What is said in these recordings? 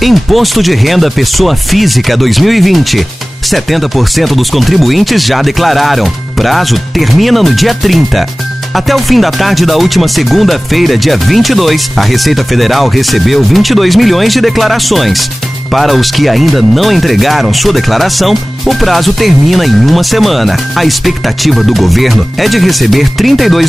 Imposto de Renda Pessoa Física 2020. 70% dos contribuintes já declararam. Prazo termina no dia 30. Até o fim da tarde da última segunda-feira, dia 22, a Receita Federal recebeu 22 milhões de declarações. Para os que ainda não entregaram sua declaração, o prazo termina em uma semana. A expectativa do governo é de receber 32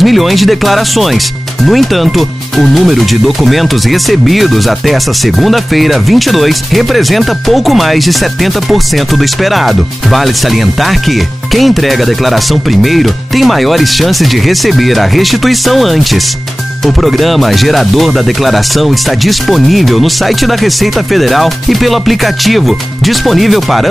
milhões de declarações. No entanto, o número de documentos recebidos até essa segunda-feira, 22, representa pouco mais de 70% do esperado. Vale salientar que quem entrega a declaração primeiro tem maiores chances de receber a restituição antes. O programa Gerador da Declaração está disponível no site da Receita Federal e pelo aplicativo, disponível para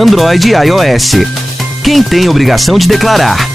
Android e iOS. Quem tem obrigação de declarar?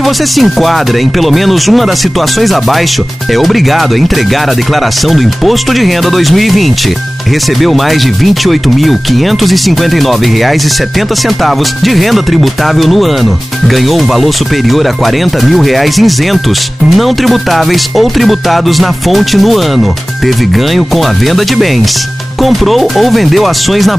Se você se enquadra em pelo menos uma das situações abaixo, é obrigado a entregar a declaração do Imposto de Renda 2020. Recebeu mais de R$ 28.559,70 de renda tributável no ano. Ganhou um valor superior a 40 mil reais isentos, não tributáveis ou tributados na fonte no ano. Teve ganho com a venda de bens comprou ou vendeu ações na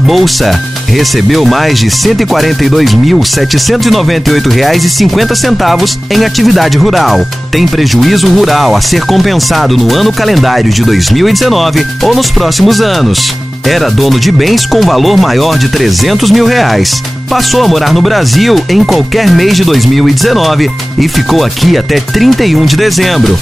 bolsa. Recebeu mais de R$ 142.798,50 em atividade rural. Tem prejuízo rural a ser compensado no ano calendário de 2019 ou nos próximos anos. Era dono de bens com valor maior de 300 mil reais. Passou a morar no Brasil em qualquer mês de 2019 e ficou aqui até 31 de dezembro.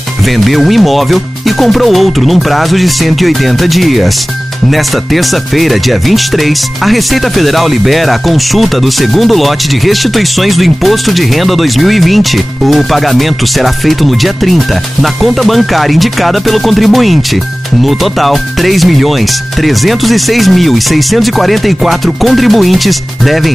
Vendeu um imóvel e comprou outro num prazo de 180 dias. Nesta terça-feira, dia 23, a Receita Federal libera a consulta do segundo lote de restituições do Imposto de Renda 2020. O pagamento será feito no dia 30, na conta bancária indicada pelo contribuinte. No total, 3 milhões 306 mil e 644 contribuintes devem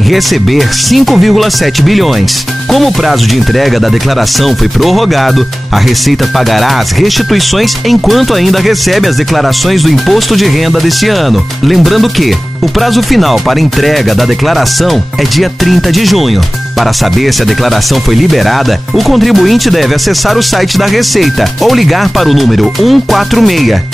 receber 5,7 bilhões. Como o prazo de entrega da declaração foi prorrogado, a Receita pagará as restituições enquanto ainda recebe as declarações do imposto de renda desse ano. Lembrando que o prazo final para entrega da declaração é dia 30 de junho. Para saber se a declaração foi liberada, o contribuinte deve acessar o site da Receita ou ligar para o número 146.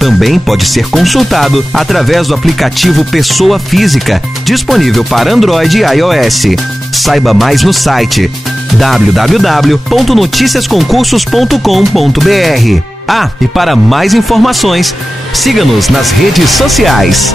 Também pode ser consultado através do aplicativo Pessoa Física, disponível para Android e iOS. Saiba mais no site www.noticiasconcursos.com.br. Ah, e para mais informações, siga-nos nas redes sociais.